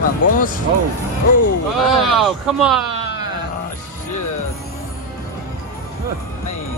Come on, bonus. Oh. Oh, Oh, nice. come on. Oh, shit. Man.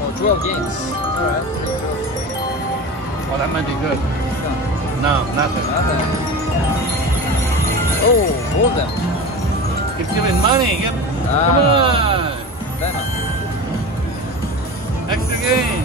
Oh, 12 games. Alright. Oh, that might be good. No, nothing. Nothing. Oh, hold them. Keep giving money. Ah. Come Diamond. on. Extra game.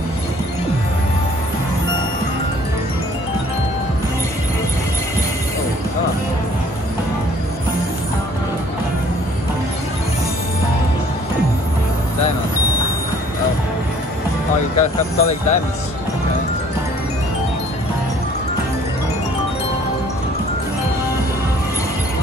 Oh. You gotta have collect diamonds. Okay.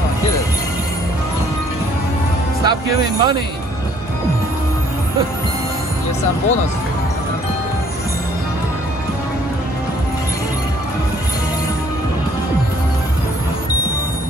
Oh, hit it. Stop giving money. Get some bonus.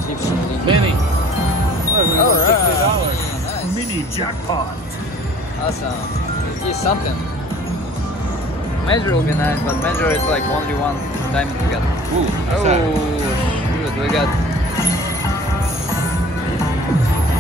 Cheap shit. Benny. Alright. Mini jackpot. Awesome. He's something. Major will be nice, but major is like only one diamond to get. Ooh, Oh, shoot, we got.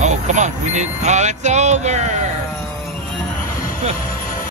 Oh, come on. We need. Oh, it's over. Oh, man.